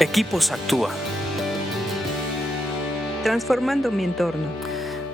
Equipos Actúa. Transformando mi entorno.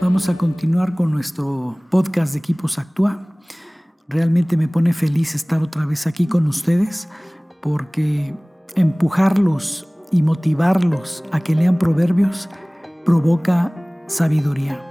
Vamos a continuar con nuestro podcast de Equipos Actúa. Realmente me pone feliz estar otra vez aquí con ustedes porque empujarlos y motivarlos a que lean proverbios provoca sabiduría.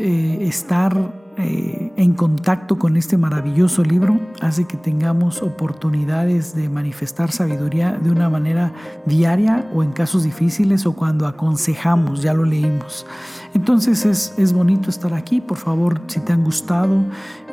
Eh, estar eh, en contacto con este maravilloso libro hace que tengamos oportunidades de manifestar sabiduría de una manera diaria o en casos difíciles o cuando aconsejamos, ya lo leímos. Entonces es, es bonito estar aquí, por favor, si te han gustado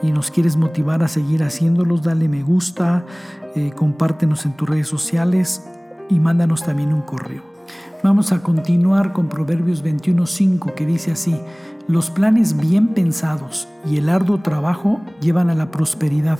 y nos quieres motivar a seguir haciéndolos, dale me gusta, eh, compártenos en tus redes sociales y mándanos también un correo. Vamos a continuar con Proverbios 21.5 que dice así, los planes bien pensados y el arduo trabajo llevan a la prosperidad,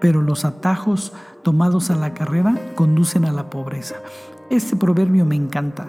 pero los atajos tomados a la carrera conducen a la pobreza. Este proverbio me encanta.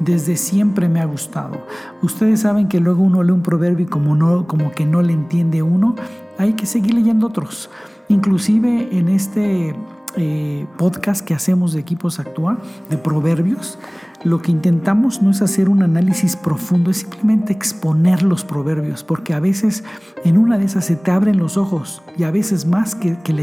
Desde siempre me ha gustado. Ustedes saben que luego uno lee un proverbio y como, no, como que no le entiende uno, hay que seguir leyendo otros. Inclusive en este eh, podcast que hacemos de Equipos Actúa, de proverbios, lo que intentamos no es hacer un análisis profundo, es simplemente exponer los proverbios, porque a veces en una de esas se te abren los ojos y a veces más que, que la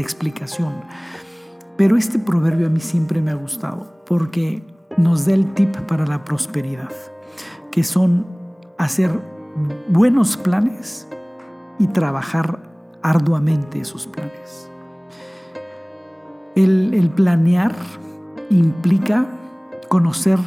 explicación. Pero este proverbio a mí siempre me ha gustado, porque nos da el tip para la prosperidad, que son hacer buenos planes y trabajar arduamente esos planes. El, planear implica conocer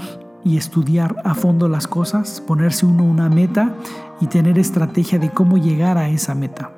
y estudiar a fondo las cosas, ponerse uno una meta y tener estrategia de cómo llegar a esa meta.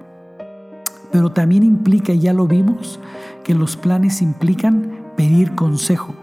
Pero también implica, ya lo vimos, que los planes implican pedir consejo.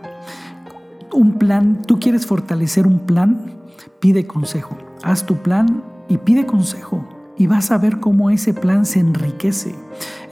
Un plan, tú quieres fortalecer un plan, pide consejo. Haz tu plan y pide consejo. Y vas a ver cómo ese plan se enriquece.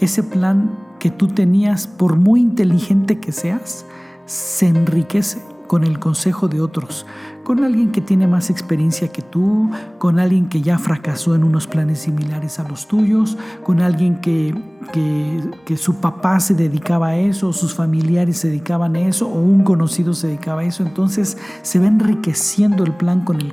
Ese plan que tú tenías, por muy inteligente que seas, se enriquece con el consejo de otros, con alguien que tiene más experiencia que tú, con alguien que ya fracasó en unos planes similares a los tuyos, con alguien que, que, su papá se dedicaba a eso, sus familiares se dedicaban a eso, o un conocido se dedicaba a eso. Entonces se va enriqueciendo el plan con el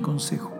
consejo.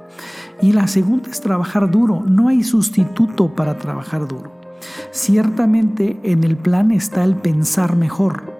Y la segunda es trabajar duro. No hay sustituto para trabajar duro. Ciertamente en el plan está el pensar mejor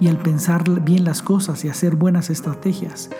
y el pensar bien las cosas y hacer buenas estrategias.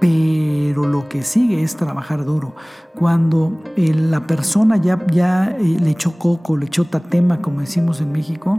Pero lo que sigue es trabajar duro. Cuando eh, la persona ya, ya eh, le echó coco, le echó tatema, como decimos en México,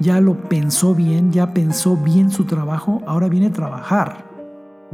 ya lo pensó bien, ya pensó bien su trabajo, ahora viene a trabajar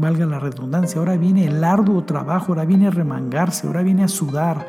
valga la redundancia, ahora viene el arduo trabajo, ahora viene a remangarse, ahora viene a sudar,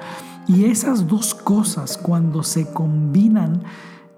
y esas dos cosas cuando se combinan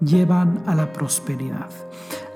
llevan a la prosperidad.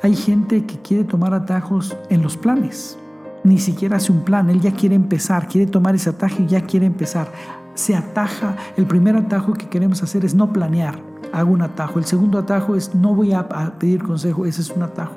Hay gente que quiere tomar atajos en los planes. Ni siquiera hace un plan, él ya quiere empezar, quiere tomar ese atajo y ya quiere empezar. Se ataja, el primer atajo que queremos hacer es no planear, hago un atajo. El segundo atajo es no voy a pedir consejo, ese es un atajo.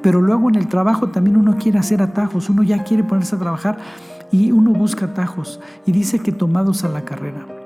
Pero luego en el trabajo también uno quiere hacer atajos, uno ya quiere ponerse a trabajar y uno busca atajos y dice que tomados a la carrera.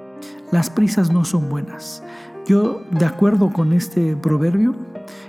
Las prisas no son buenas. Yo, de acuerdo con este proverbio,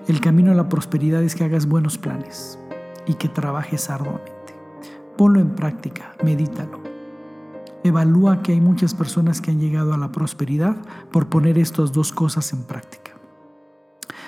el camino a la prosperidad es que hagas buenos planes y que trabajes arduamente. Ponlo en práctica, medítalo. Evalúa que hay muchas personas que han llegado a la prosperidad por poner estas dos cosas en práctica.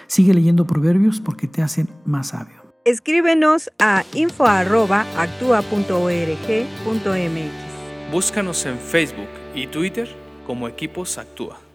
Sigue leyendo proverbios porque te hacen más sabio. Escríbenos a info.actua.org.mx. Búscanos en Facebook y Twitter como Equipos Actúa.